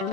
We're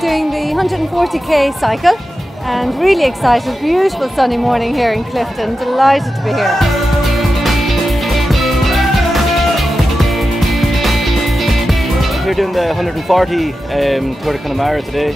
doing the 140k cycle and really excited. Beautiful sunny morning here in Clifden. Delighted to be here. Doing the 140 um, Tour de Connemara today.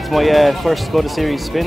It's my uh, first Go to Series spin.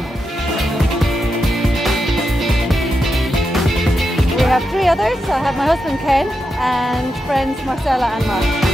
We have three others. I have my husband Ken and friends Marcella and Mark.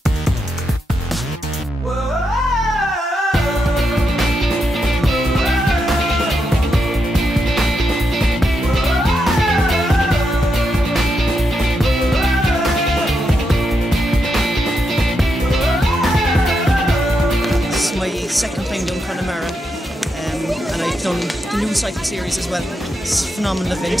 Second time doing Connemara um, and I've done the new cycle series as well. It's a phenomenal event,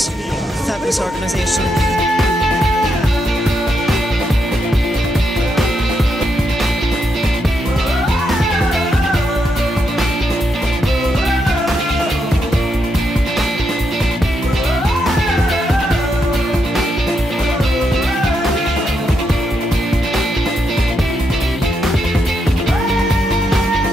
fabulous organisation.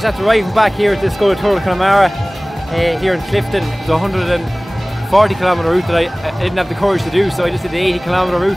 Just after arriving back here at this Go Tour de Connemara uh, here in Clifden. it was a 140 kilometre route that I, I didn't have the courage to do, so I just did the 80 kilometre route.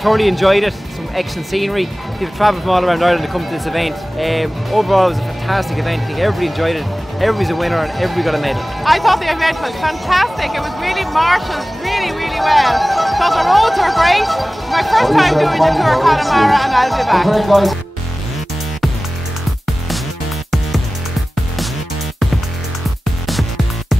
Thoroughly enjoyed it, some excellent scenery. People travel from all around Ireland to come to this event. Um, overall, it was a fantastic event. I think everybody enjoyed it. Everybody's a winner and everybody got a medal. I thought the event was fantastic. It was really marshalled really, really well. Thought the roads were great. My first time doing the Tour of Connemara and I'll be back.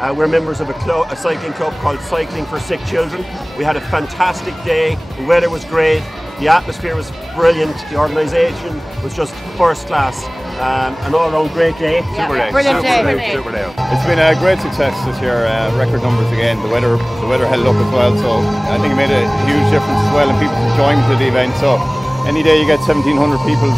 Uh, we're members of a, club, a cycling club called Cycling for Sick Children. We had a fantastic day. The weather was great. The atmosphere was brilliant. The organisation was just first class. Um, an all-round great day. Super day. Brilliant super day. day. Super day. It's been a great success this year. Uh, record numbers again. The weather, the weather held up as well. So I think it made a huge difference as well, and people enjoying to the event. So any day you get 1,700 people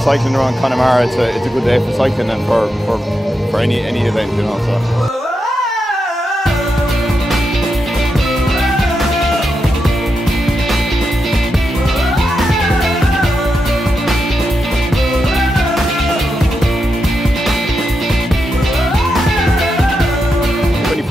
cycling around Connemara, it's a, it's a good day for cycling and for, for, for any any event, you know. So.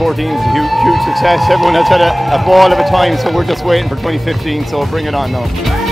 2014 is a huge, huge success. Everyone has had a, a ball of a time, so we're just waiting for 2015. So bring it on now.